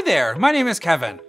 Hi there, my name is Kevin.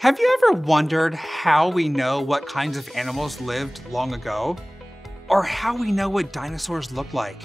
Have you ever wondered how we know what kinds of animals lived long ago? Or how we know what dinosaurs look like?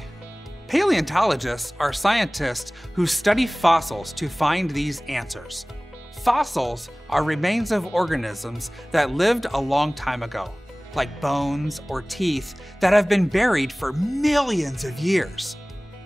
Paleontologists are scientists who study fossils to find these answers. Fossils are remains of organisms that lived a long time ago, like bones or teeth that have been buried for millions of years.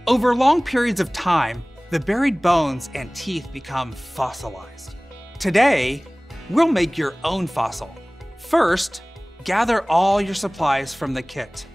Over long periods of time, the buried bones and teeth become fossilized. Today, we'll make your own fossil. First, gather all your supplies from the kit.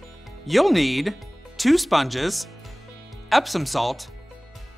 You'll need two sponges, Epsom salt,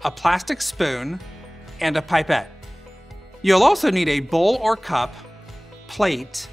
a plastic spoon, and a pipette. You'll also need a bowl or cup, plate,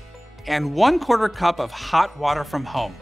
and one quarter cup of hot water from home.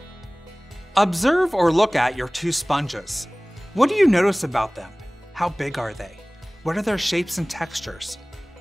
Observe or look at your two sponges. What do you notice about them? How big are they? What are their shapes and textures?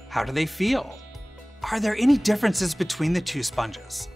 How do they feel? Are there any differences between the two sponges?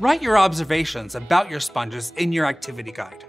Write your observations about your sponges in your activity guide.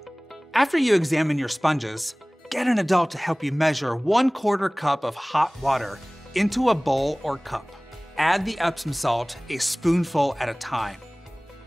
After you examine your sponges, get an adult to help you measure one quarter cup of hot water into a bowl or cup. Add the Epsom salt a spoonful at a time.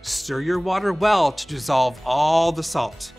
Stir your water well to dissolve all the salt.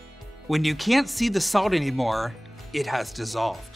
When you can't see the salt anymore, it has dissolved.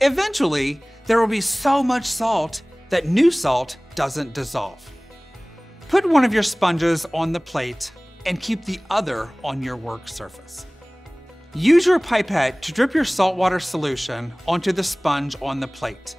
Eventually, there will be so much salt that new salt doesn't dissolve. Put one of your sponges on the plate and keep the other on your work surface. Use your pipette to drip your saltwater solution onto the sponge on the plate.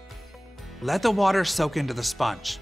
Let the water soak into the sponge.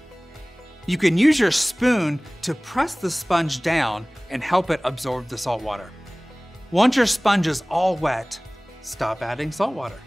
You can use your spoon to press the sponge down and help it absorb the salt water. Once your sponge is all wet, stop adding salt water.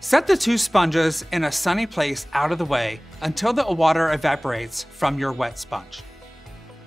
Set the two sponges in a sunny place out of the way until the water evaporates from your wet sponge.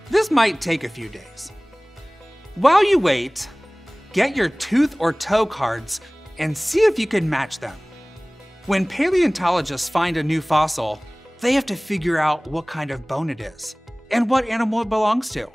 This might take a few days. While you wait, get your tooth or toe cards and see if you can match them. When paleontologists find a new fossil, they have to figure out what kind of bone it is and what animal it belongs to.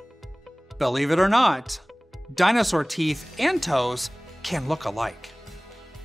Believe it or not, dinosaur teeth and toes can look alike.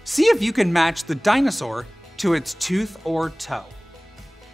See if you can match the dinosaur to its tooth or toe.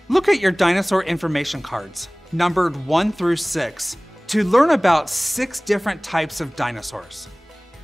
Look at your dinosaur information cards, numbered 1 through 6, to learn about six different types of dinosaurs.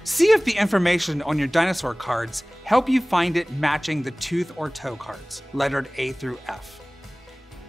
See if the information on your dinosaur cards help you find it matching the tooth or toe cards, lettered A through F.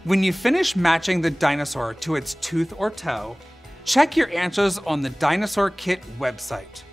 When you finish matching the dinosaur to its tooth or toe, check your answers on the Dinosaur Kit website.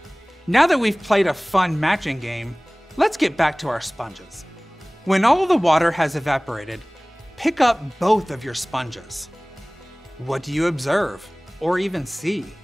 Now that we've played a fun matching game, Let's get back to our sponges. When all the water has evaporated, pick up both of your sponges. What do you observe or even see?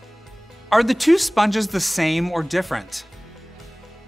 Are the two sponges the same or different?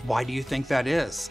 Why do you think that is?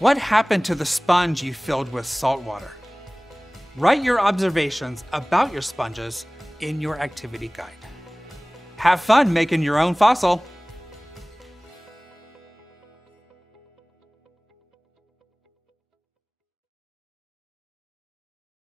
What happened to the sponge you filled with salt water? Write your observations about your sponges in your activity guide. Have fun making your own fossil.